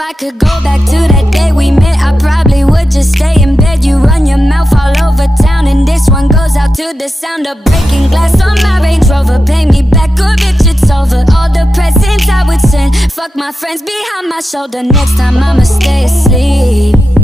I could go back to that day we met I probably would just stay in bed. You run your mouth all over town And this one goes out to the sound of breaking glass. On my Range Rover Pay me back or bitch it's over. All the presents I would send Fuck my friends behind my shoulder. Next time I'ma stay asleep.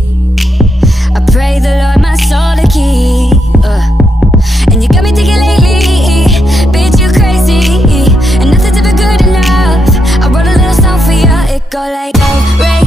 go like hey, Ray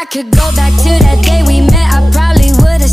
I could go back to that day we met, I probably would've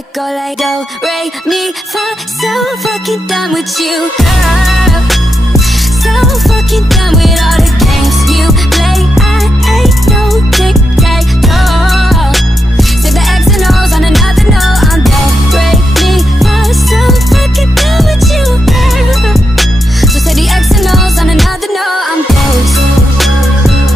it go like do, re, mi, fa So fucking done with you, girl. So fucking done